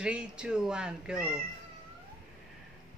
Three, two, one, go.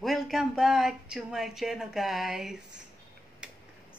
Welcome back to my channel, guys.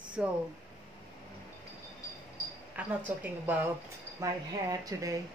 So, I'm not talking about my hair today.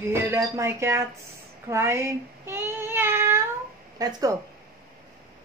You hear that, my cats crying? Meow. Let's go.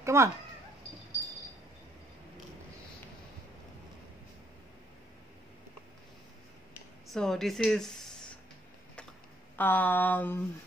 Come on. So this is um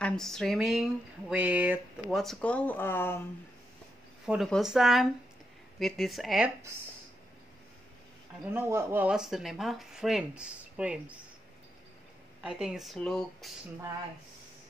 I'm streaming with what's called um for the first time with these apps. I don't know what, what what's the name, huh? Frames, frames. I think it looks nice.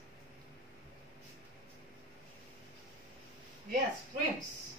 Yes, frames.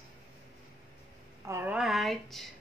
All right.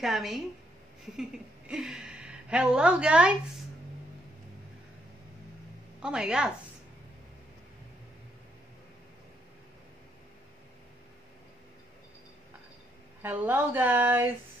Coming. Hello, guys. Oh my gosh. Hello, guys.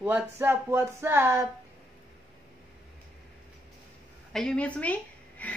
What's up? What's up? Are you miss me?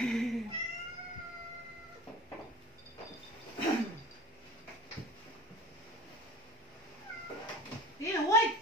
yeah, wait.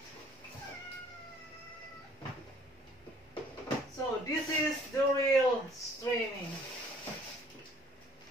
So this is the real streaming.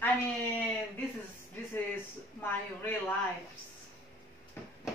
I mean, this is this is my real life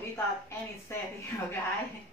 without any setting, okay?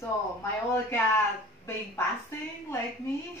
so my old cat being fasting like me,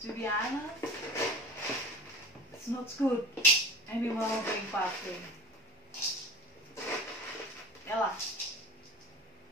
to be honest, it's not good anymore being fasting. Ella,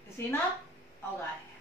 is enough? Okay.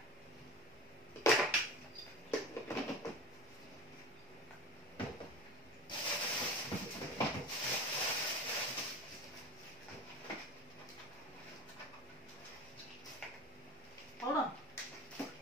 Hold on.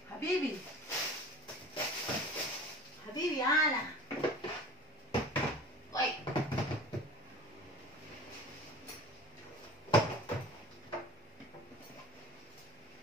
Habibi. Habibi, Anna. Wait.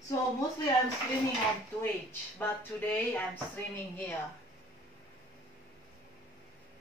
So mostly I'm streaming on Twitch, but today I'm streaming here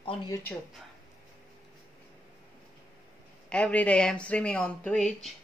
on YouTube. Every day I'm streaming on Twitch.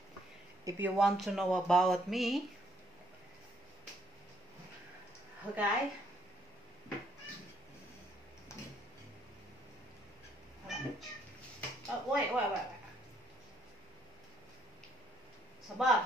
If you want to know about me, okay? Oh, wait, wait, wait, wait. Sabar.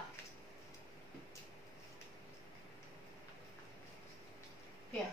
Here.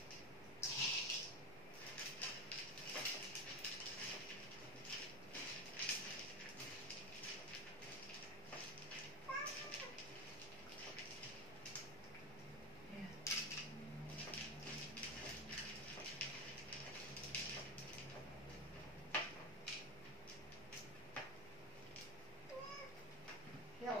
Yalla.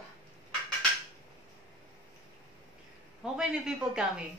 How many people coming?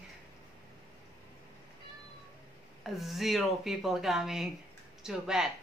Zero people coming. Too bad.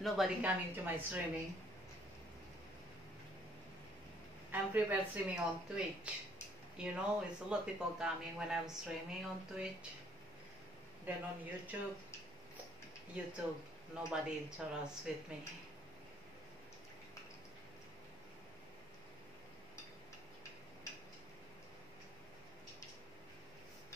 Nobody coming to my streaming. I'm prepared streaming on Twitch. You know, it's a lot of people coming when I'm streaming on Twitch. Then on YouTube, YouTube, nobody interacts with me.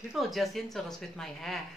People just interest with my hair.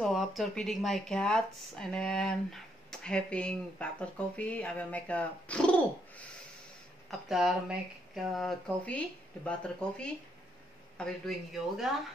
So after feeding my cats and then having butter coffee, I will make a after make uh, coffee, the butter coffee, I will doing yoga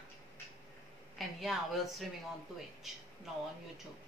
and yeah, I will streaming on Twitch, no on YouTube.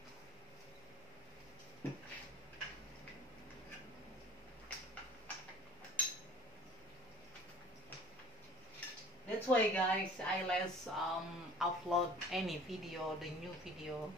That's why guys I less um, upload any video the new video.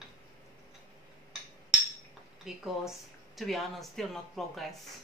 Because to be honest still not progress.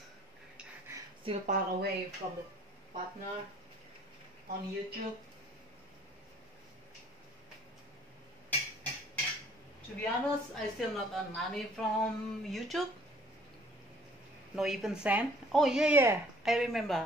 Still far away from the partner on YouTube. To be honest I still not earn money from YouTube. No even cent. Oh yeah yeah I remember.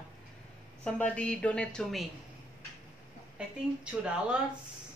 Somebody donate to me I think two dollars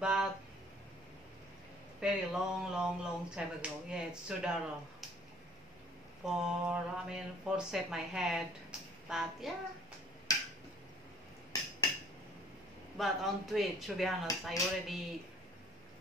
but very long long long time ago. Yeah it's two dollar. For I mean for set my head but yeah. But on Twitch to be honest I already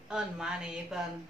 earn money even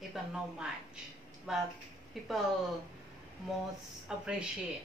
even not much. But people most appreciate.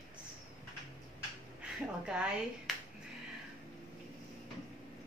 Okay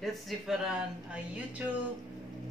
that's different uh, YouTube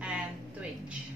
and Twitch.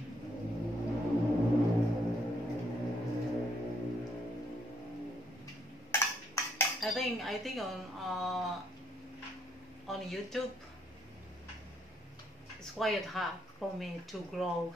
I think I think on uh, on YouTube it's quite hard for me to grow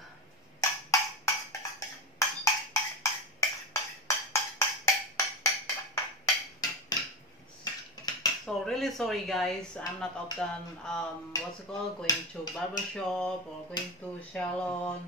so really sorry guys. I'm not often um what's it called? Going to barbershop or going to salon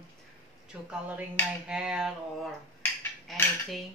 to coloring my hair or anything.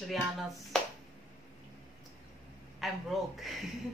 To be honest i'm broke.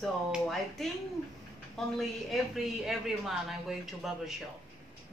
So i think only every every month i'm going to barbershop.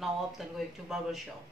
Now often going to barbershop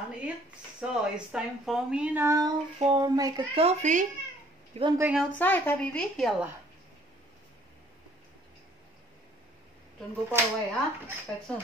done it. So it's time for me now for make a coffee. You want going outside habibi yalla. Don't go far away huh? Back soon.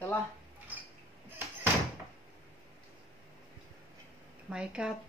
Yalla. My cat.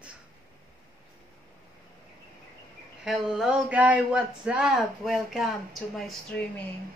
Hello guy. What's up? Welcome to my streaming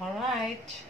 All right.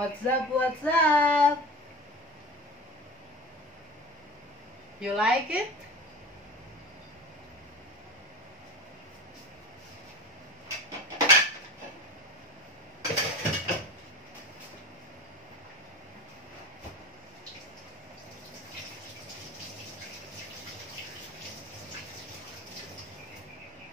What's up? What's up? You like it?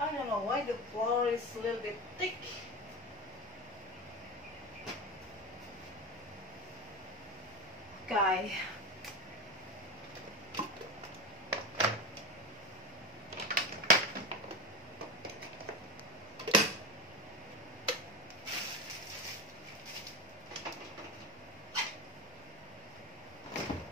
I don't know why the floor is a little bit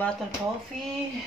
Butter coffee.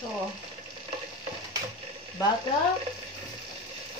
So butter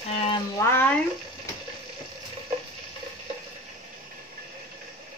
and lime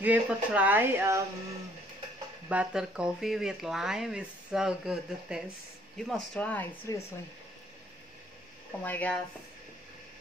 you ever try um, butter coffee with lime it's so good the taste you must try seriously oh my gosh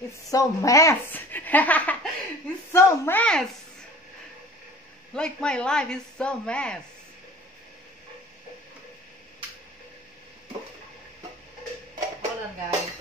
It's so mess. it's so mess. Like my life is so mess. Hold on guys.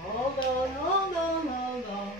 Hold on, hold on, hold on.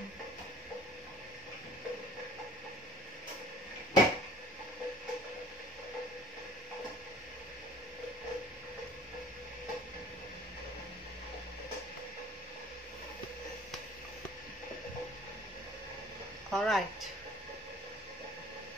All right.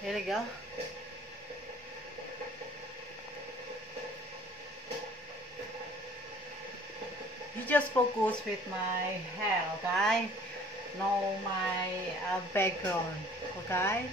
Here we go. You just focus with my hair, okay? No my uh, background, okay?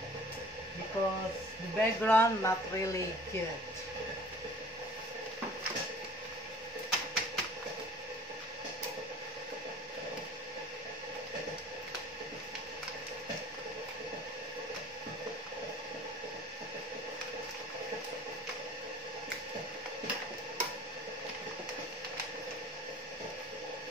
Because the background not really good.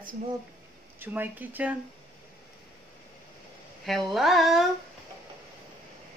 Let's move to my kitchen. Hello.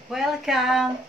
Welcome.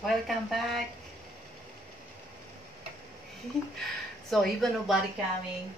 Welcome back. so even nobody coming,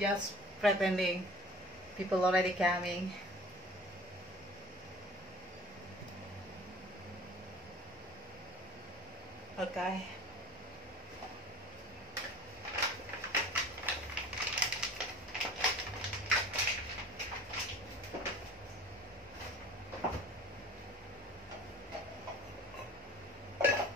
just pretending people already coming. Okay.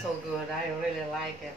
So good. I really like it.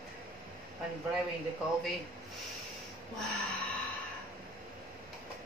When brewing the coffee. Wow.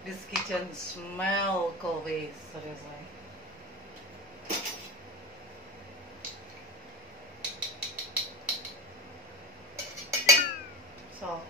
This kitchen smell coffee, seriously. So,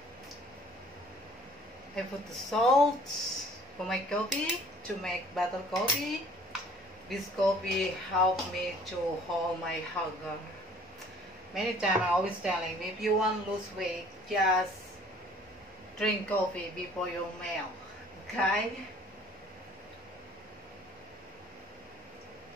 I put the salt for my coffee to make better coffee. This coffee helped me to hold my hunger. Many times I always telling if you want to lose weight, just drink coffee before your meal. Okay?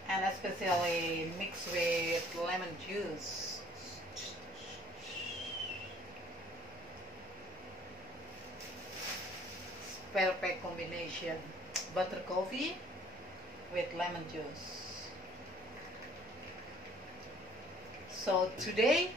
And especially mixed with lemon juice. Perfect combination. Butter coffee with lemon juice. So today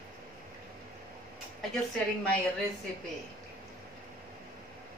I just sharing my recipe.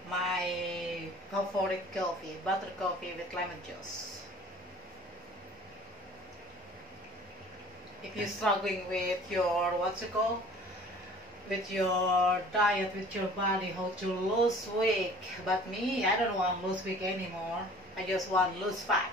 My favorite coffee, butter coffee with lemon juice. If you're struggling with your what's it called? With your diet, with your body, how to lose weight. But me, I don't want lose weight anymore. I just want lose fat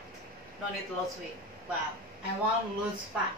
no need to lose weight but I want lose fat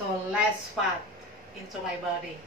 so less fat into my body.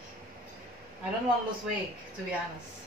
I don't want to lose weight to be honest.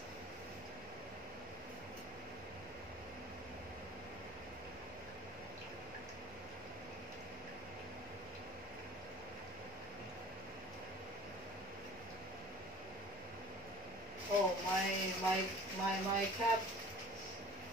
Oh my my my my cap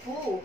full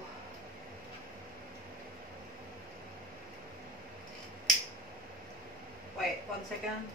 Wait, one second.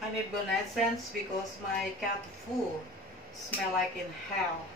I need burn essence because my cat food smell like in hell.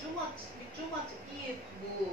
Too much, too much eat, boo.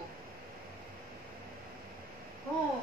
Oh.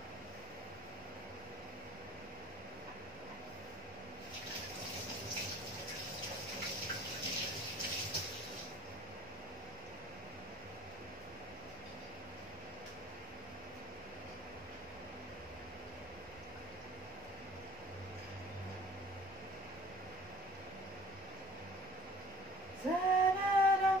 Ta-da-da,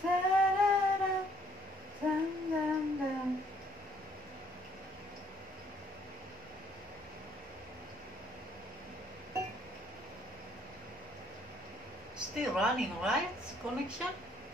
ta-da-da, dum-dum-dum. Still running, right? Connection?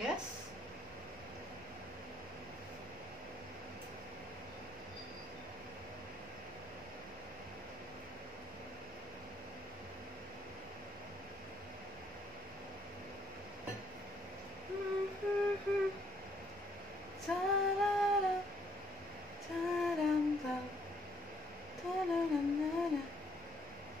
Yes?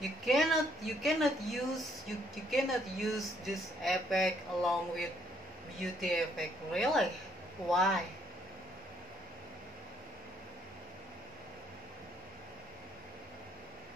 You cannot you cannot use you, you cannot use this effect along with beauty effect. Really? Why?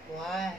Why?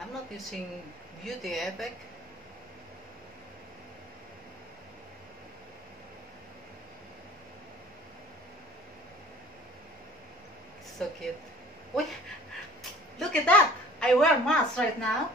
I'm not using beauty epic. So cute. Wait, look at that. I wear mask right now.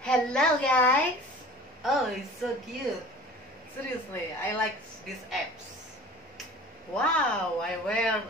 Hello guys. Oh, it's so cute. Seriously, I like these apps. Wow, I wear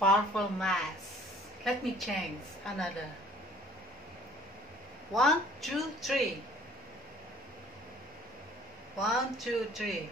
powerful mask. Let me change another. One, two, three. One, two, three.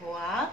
What?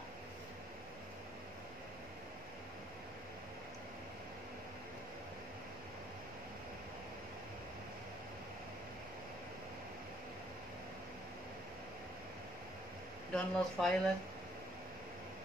Don't lose Violet.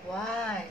Why?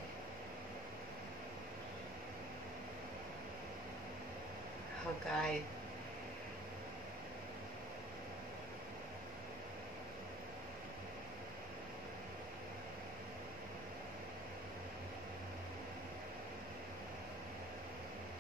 Oh, okay.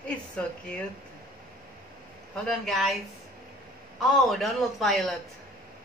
It's so cute. Hold on, guys. Oh, download Violet.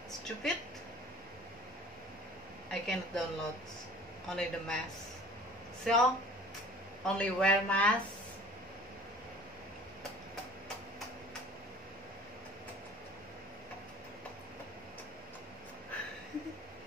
Stupid. Cannot download only the mask. So, only wear mask.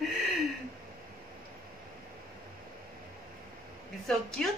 it's so cute.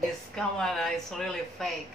This is really fake.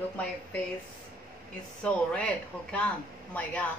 Look, my face is so red. How come? Oh my gosh.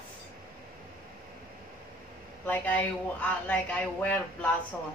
Like I uh, like I wear blush on.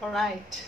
All right.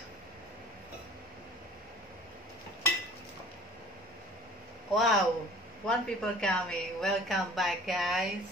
Wow, one people coming. Welcome back, guys.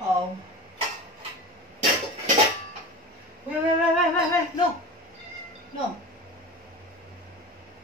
Oh. Wait, wait, wait, wait, wait, wait. No. No.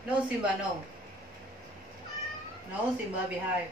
No, Simba, no. No, Simba, behind.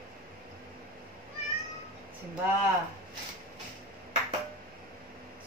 Simba.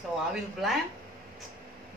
So I will blend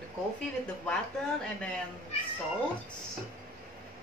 the coffee with the butter and then salt.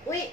Wait.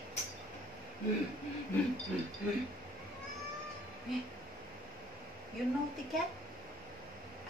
You know ticket?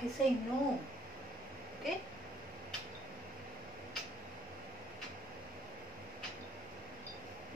I say no. Okay?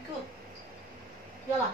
Good. Yalla.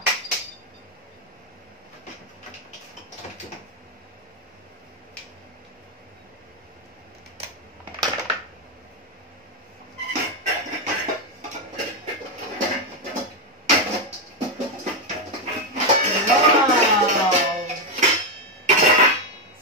Wow.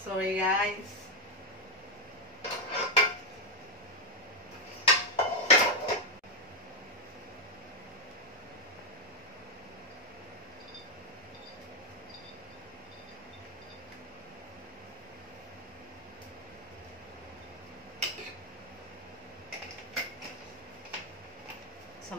Sorry guys.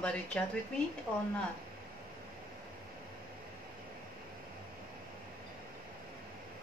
Somebody chat with me or not?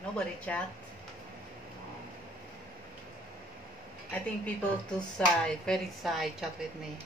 Nobody chat. I think people too shy, very shy chat with me.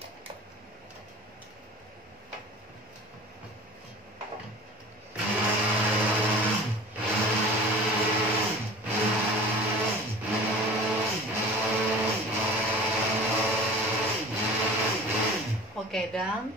Okay, done.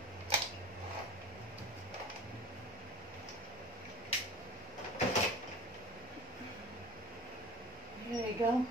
Here we go.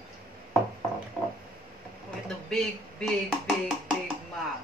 With the big, big, big, big mug.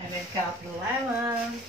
And then cut the lemon.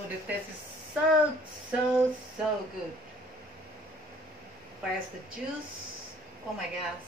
So the taste is so, so, so good. Press the juice. Oh my gosh.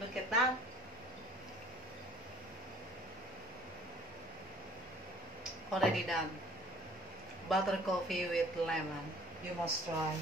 Look at that. Already done. Butter coffee with lemon. You must try.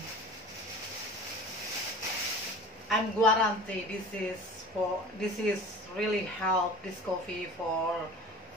I'm guarantee this is for this is really help this coffee for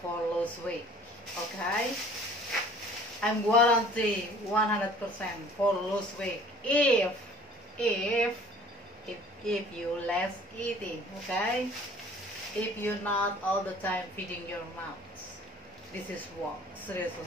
for lose weight. Okay? I'm guarantee 100% for lose weight if if if if you less eating okay if you're not all the time feeding your mouth this is what seriously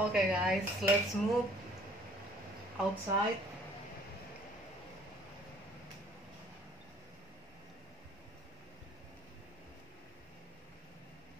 Okay guys, let's move outside.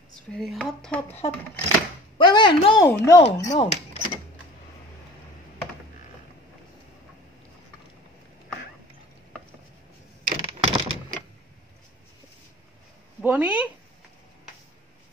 It's very hot, hot, hot. Wait, wait, no, no, no. Bonnie?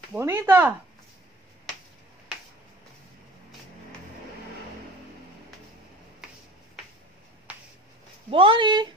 Bonita? Bonnie?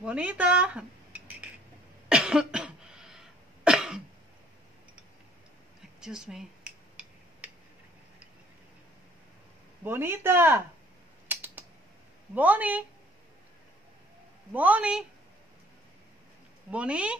Bonita? Excuse me. Bonita? Bonnie? Bonnie? Bonnie?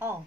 Oh.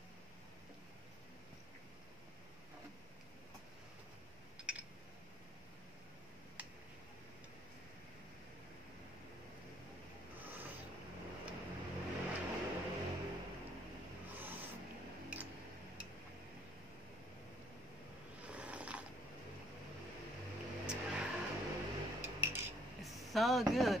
It's so good.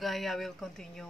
So I will continue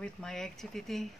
with my activity,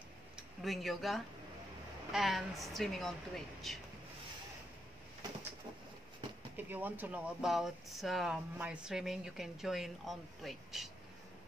doing yoga and streaming on Twitch. If you want to know about um, my streaming, you can join on Twitch.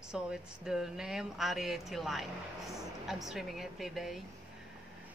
So it's the name Arieti Lives. I'm streaming every day.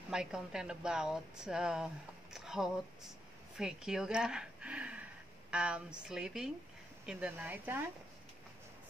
My content about uh, hot fake yoga. I'm sleeping in the nighttime.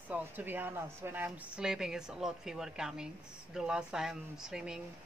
So to be honest, when I'm sleeping, it's a lot fewer coming. The last time streaming,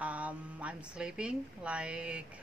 um, I'm sleeping like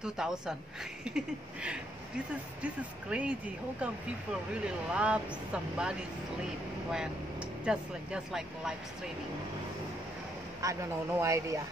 2000. this is this is crazy. How come people really love somebody sleep when just like just like live streaming? I don't know, no idea.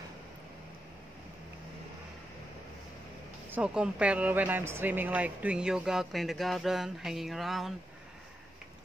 So compare when I'm streaming like doing yoga, clean the garden, hanging around,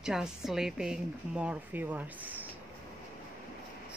just sleeping, more viewers.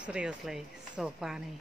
Seriously, so funny.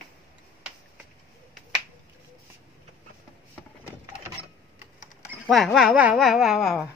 Wow, wow, wow, wow, wow, wow.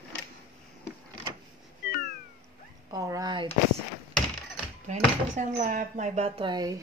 Alright. 20% left my battery.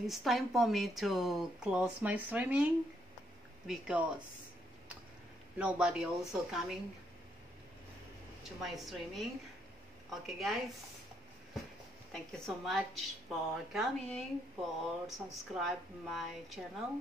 It's time for me to close my streaming because nobody also coming to my streaming. Okay guys, thank you so much for coming, for subscribe my channel.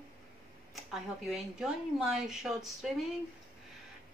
I hope you enjoy my short streaming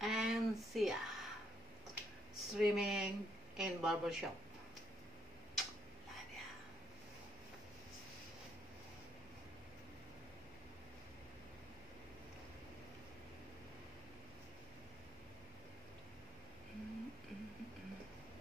and see ya. Streaming in barbershop.